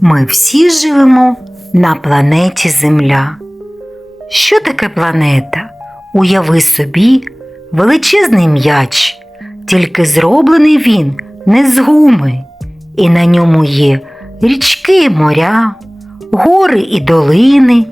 Ми всі живемо на планеті Земля. Що таке планета? Уяви собі величезний м'яч, тільки зроблений він не з гуми, і на ньому є річки моря, гори і долини,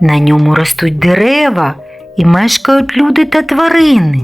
на ньому ростуть дерева і мешкають люди та тварини.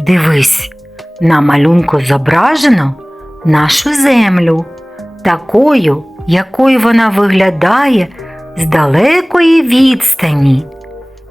Дивись, на малюнку зображено нашу землю, такою, якою вона виглядає з далекої відстані.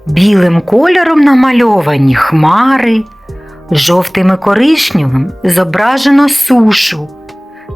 Білим кольором намальовані хмари, жовтим і коричневим зображено сушу,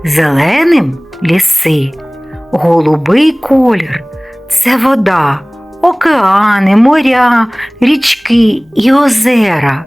зеленим ліси, голубий колір це вода, океани, моря, річки і озера.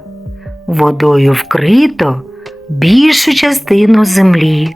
Водою вкрито більшу частину землі,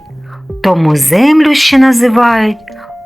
тому землю ще називають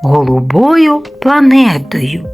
голубою планетою.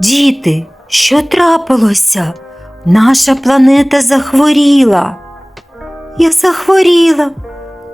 Діти, що трапилося? Наша планета захворіла. Я захворіла.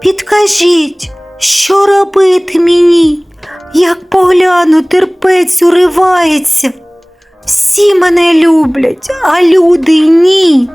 Підкажіть, що робити мені? Як погляну, терпець уривається. Всі мене люблять, а люди ні.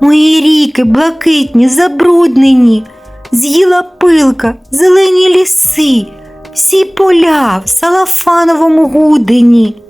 Мої ріки блакитні, забруднені, з'їла пилка, зелені ліси, всі поля в салафановому гудені.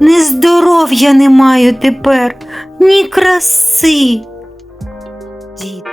Ні здоров'я не маю тепер, ні краси. Дід.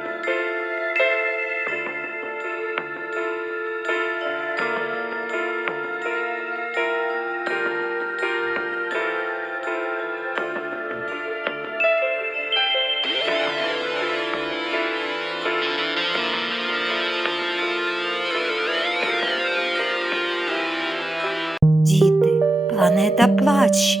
Планета плаче.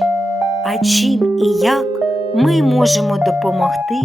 А чим і як ми можемо допомогти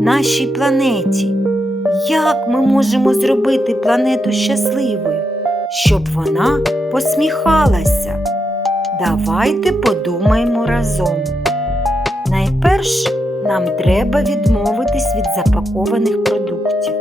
нашій планеті? Як ми можемо зробити планету щасливою, щоб вона посміхалася? Давайте подумаємо разом. Найперш нам треба відмовитись від запакованих продуктів.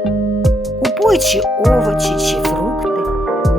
Купуючи овочі чи фрукти,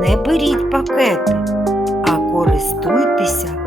не беріть пакети а користуйтеся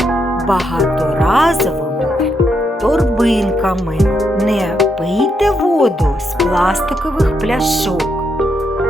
багаторазовими торбинками. Не пийте воду з пластикових пляшок.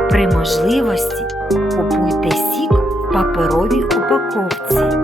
При можливості купуйте сік в паперовій упаковці.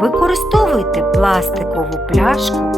Використовуйте пластикову пляшку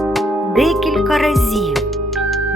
декілька разів,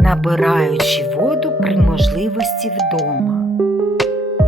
набираючи воду при можливості вдома.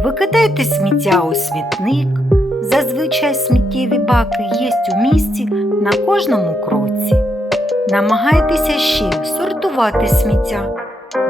Викидайте сміття у смітник. Зазвичай сміттєві баки є у місті на кожному кроці. Намагайтеся ще сортувати сміття,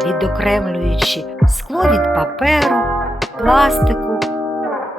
відокремлюючи скло від паперу, пластику,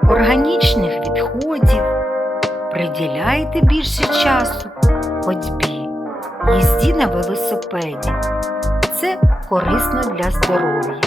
органічних відходів. Приділяйте більше часу ходьбі, їзді на велосипеді. Це корисно для здоров'я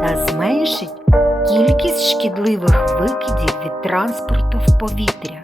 та зменшить кількість шкідливих викидів від транспорту в повітря.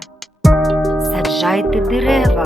Саджайте дерева,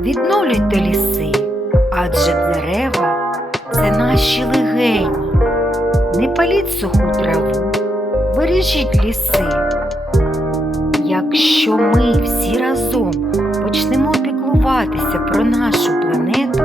відновлюйте ліси, адже дерева це наші легені. Не паліть суху траву, бережіть ліси. Якщо ми всі разом почнемо піклуватися про нашу планету,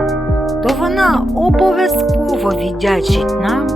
то вона обов'язково віддячить нам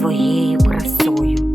своєю красою.